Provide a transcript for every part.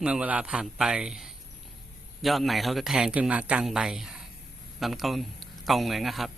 เมื่อเวลาผ่านไป ยอดใหม่เขาก็แทงขึ้นมากลางใบลำต้นกองเลยนะครับ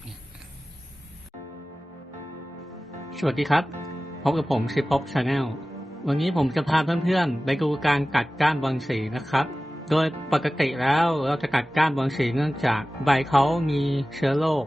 สวัสดีครับ พบกับผมชิปป๊อปชาแนลวันนี้ผมจะพาเพื่อนๆ ไปดูการกัดก้านบอลสีนะครับ โดยปกติแล้วเราจะกัดก้านบอลสีเนื่องจากใบเขามีเชื้อโรค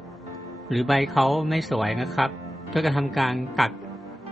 หรือใบเขาไม่สวยนะครับ ก็จะทำการกัด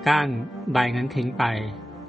ก้านใบนั้นทิ้งไป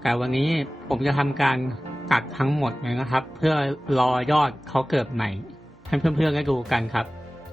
แต่วันนี้ผมจะทำการ กัดทั้งหมดเลยนะครับ เพื่อรอยอดเขาเกิดใหม่ ให้เพื่อนๆได้ดูกันครับ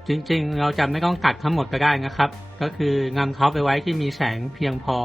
จริงๆ เราจะไม่ต้องกัดทั้งหมดก็ได้นะครับ ก็คือนำเขาไปไว้ที่มีแสงเพียงพอ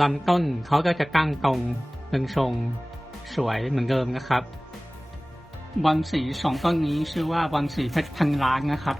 ลำต้นเขาก็จะตั้งตรงเป็นทรงสวยเหมือนเดิมนะครับ บอลสีสองต้นนี้ชื่อว่าบอลสีเพชรพันล้านนะครับ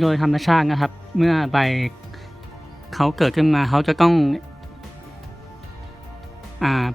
โดยธรรมชาตินะครับ เมื่อใบเขาเกิดขึ้นมาเขาจะต้อง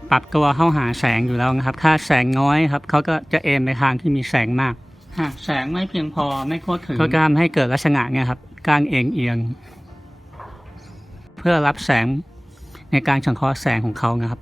ปรับตัวเข้าหาแสงอยู่แล้วนะครับ ถ้าแสงน้อยครับเขาก็จะเอ็นไปทางที่มีแสงมากหากแสงไม่เพียงพอไม่ทั่วถึงก็จะทำให้เกิดลักษณะเนี่ยครับการเอียงเอียง เพื่อรับแสงในการสังเคราะห์แสงของเขานะครับ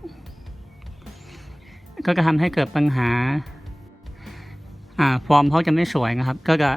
ก็จะทำให้เกิดปัญหาอ่าฟอร์มเขาจะไม่สวยนะครับ ก็จะ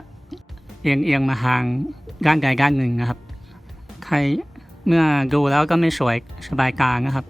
เอียงเอียงมาทางด้านใดด้านหนึ่งนะครับ ใครเมื่อดูแล้วก็ไม่สวยสบายกลางนะครับ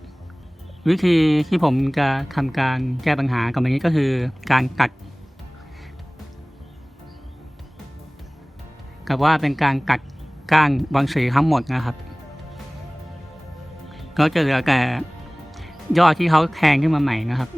วิธีที่ผมจะทำการแก้ปัญหากับมันนี้ก็คือการกัด กับว่าเป็นการกัดก้านบางสีทั้งหมดนะครับ ก็จะเหลือแต่ยอดที่เขาแทงขึ้นมาใหม่นะครับ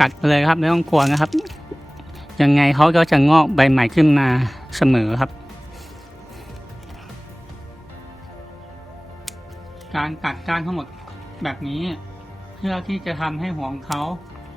กัดไปเลยครับไม่ต้องกลัวนะครับ ยังไงเขาก็จะงอกใบใหม่ขึ้นมาเสมอครับ การกัดก้านทั้งหมดแบบนี้ เพื่อที่จะทำให้หัวของเขา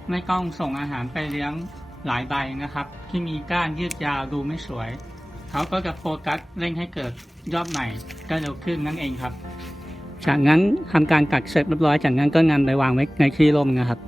ไม่ต้องส่งอาหารไปเลี้ยงหลายใบนะครับ ที่มีก้านยืดยาวดูไม่สวย เขาก็จะโฟกัสเร่งให้เกิดยอดใหม่ได้เร็วขึ้นนั่นเองครับ จากนั้นทำการกัดเสร็จเรียบร้อยจากนั้นก็นำไปวางไว้ในที่ร่มนะครับ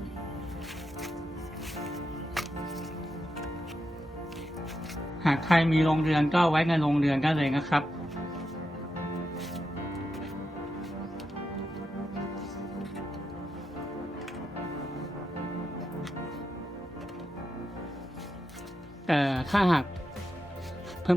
ากใครมีโรงเรือนก็ไว้ในโรงเรือนได้เลยนะครับ แต่ถ้าหาก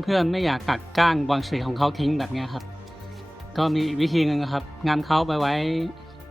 เพื่อนๆไม่อยากกัดก้านบอลสีของเขาทิ้งแบบนี้ครับ ก็มีอีกวิธีหนึงนะครับงานเขาไปไว้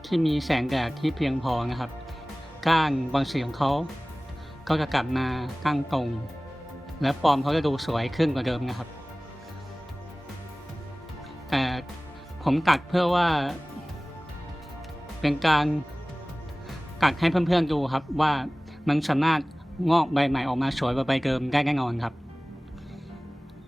ที่มีแสงแดดที่เพียงพอนะครับ ก้านบอลสีของเขาก็จะกลับมาตั้งตรง และฟอร์มเขาจะดูสวยขึ้นกว่าเดิมนะครับ แต่ผมตัดเพื่อว่า เป็นการตัดให้เพื่อนๆดูครับว่ามันสามารถงอกใบใหม่ออกมาสวยกว่าใบเดิมได้แน่นอนครับ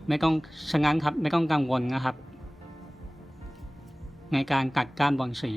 ไม่ต้องฉะนั้นครับ ไม่ต้องกังวลนะครับ ในการกัดก้านบอลสี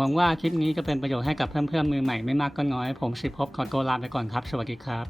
หวังว่าคลิปนี้จะเป็นประโยชน์ให้กับเพื่อนๆมือใหม่ไม่มากก็น้อย ผมสิพบขอตัวลาไปก่อนครับ สวัสดีครับ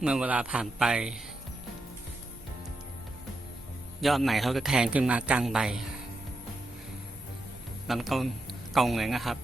เมื่อเวลาผ่านไป ยอดใหม่เขาก็แทงขึ้นมากลางใบลำต้นกองเลยนะครับ